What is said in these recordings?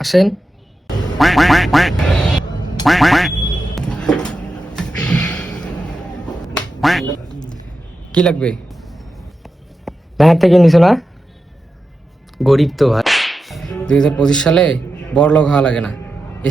আসেন। কি লাগবে? ব্যাংক থেকে নিছো না? গরিব তো ভাই। দুই হাজার পঁচিশ সালে বড় লোক হওয়া লাগে না।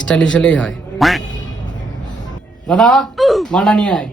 স্টাইলিশ হলেই হয়। দাদা মালটা নিয়ে আয়।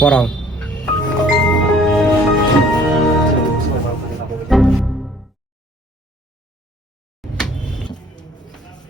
পড়াও।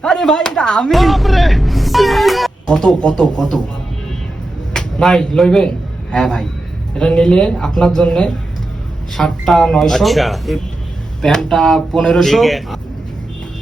আরে ভাই এটা আমি। কত কত কত? ভাই লইবেন হ্যাঁ ভাই। এটা নিলে আপনার জন্য শার্টটা নয়শো প্যান্টটা পনেরোশো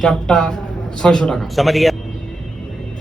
ক্যাপটা ছয়শো টাকা।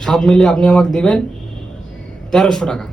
সব মিলিয়ে আপনি আমাকে দিবেন তেরোশো টাকা।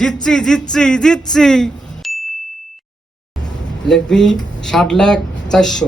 জিতছি জিতছি জিতছি। লিখবি শার্ট ল্যাক চারশো।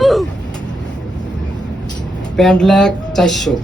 প্যান্ট ল্যাক চারশো।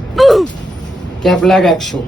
ক্যাপ ল্যাক একশো।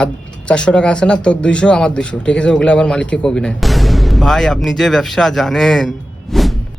আর চারশো টাকা আছে না তোর দুইশো আমার দুইশো। ঠিক আছে ওগুলো আবার মালিককে কবি না। ভাই আপনি যে ব্যবসা জানেন।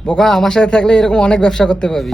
বোকা আমার সাথে থাকলে এরকম অনেক ব্যবসা করতে পারবি।